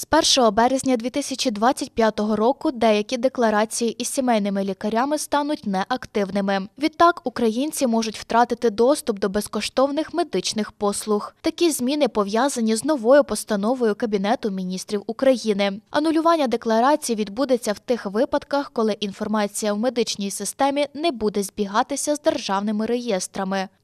З 1 березня 2025 року деякі декларації із сімейними лікарями стануть неактивними. Відтак українці можуть втратити доступ до безкоштовних медичних послуг. Такі зміни пов'язані з новою постановою Кабінету міністрів України. Анулювання декларацій відбудеться в тих випадках, коли інформація в медичній системі не буде збігатися з державними реєстрами.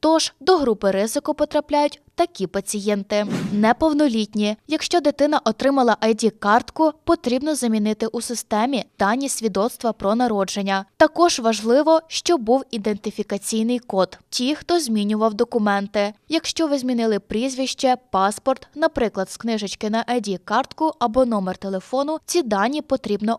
Тож до групи ризику потрапляють такі пацієнти. Неповнолітні. Якщо дитина отримала id картку потрібно замінити у системі дані свідоцтва про народження. Також важливо, щоб був ідентифікаційний код. Ті, хто змінював документи. Якщо ви змінили прізвище, паспорт, наприклад, з книжечки на id картку або номер телефону, ці дані потрібно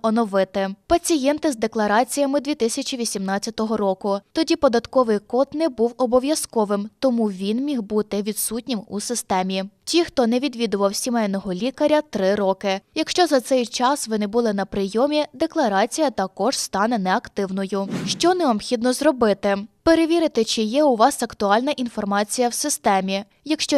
оновити. Пацієнти з деклараціями 2018 року. Тоді податковий код не був обов'язковим, тому він міг бути відсутнім у системі. Ті, хто не відвідував сімейного лікаря 3 роки. Якщо за цей час ви не були на прийомі, декларація також стане неактивною. Що необхідно зробити? Перевірити, чи є у вас актуальна інформація в системі. Якщо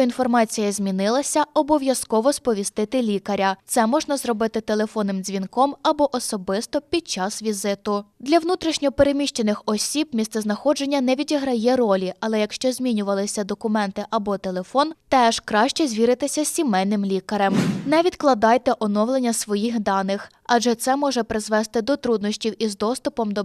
інформація змінилася, обов'язково сповістити лікаря. Це можна зробити телефонним дзвінком або особисто під час візиту. Для внутрішньо переміщених осіб місцезнаходження не відіграє ролі, але якщо змінювалися документи або телефон, теж краще звіритися з сімейним лікарем. Не відкладайте оновлення своїх даних, адже це може призвести до труднощів із доступом до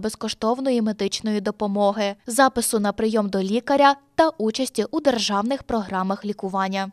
безкоштовної медичної допомоги, запису на прийом до лікаря та участі у державних програмах лікування.